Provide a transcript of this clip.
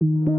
you